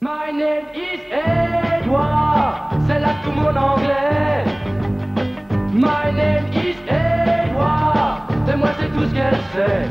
My name is Edouard, c'est là tout mon anglais. My name is Edouard, de moi c'est tout ce qu'elle sait.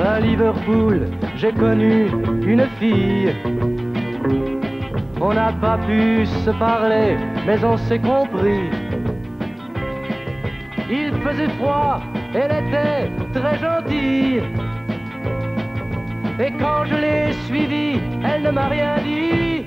À Liverpool, j'ai connu une fille. On n'a pas pu se parler, mais on s'est compris. Il faisait froid, elle était très gentille. Et quand je l'ai suivie, elle ne m'a rien dit.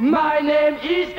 My name is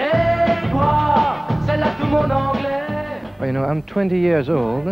là tout mon anglais. Well, you know, I'm 20 years old,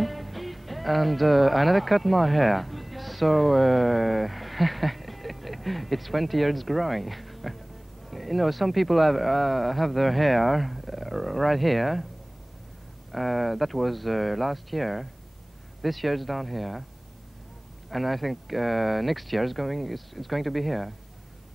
and uh, I never cut my hair, so uh, it's 20 years growing. you know, some people have uh, have their hair uh, right here. Uh, that was uh, last year. This year it's down here, and I think uh, next year is going it's, it's going to be here.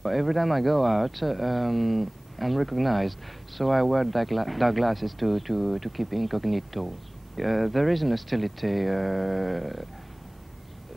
Every time I go out, um, I'm recognized, so I wear dark, dark glasses to, to, to keep incognito. Uh, there is an hostility. Uh,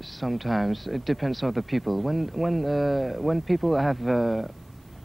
sometimes it depends on the people. When when uh, when people have uh,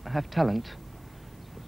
have talent,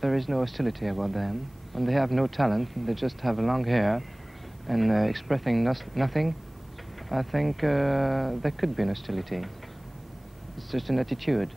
there is no hostility about them. When they have no talent, they just have long hair and uh, expressing nos- nothing. I think uh, there could be an hostility. It's just an attitude.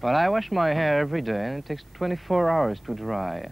But I wash my hair every day, and it takes 24 hours to dry.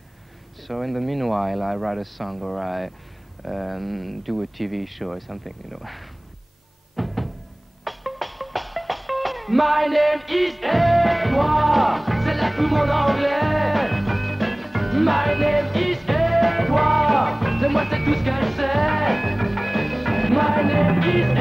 So in the meanwhile, I write a song or I um, do a TV show or something, you know. My name is Edouard, c'est là tout mon anglais. My name is Edouard, de moi c'est tout ce qu'elle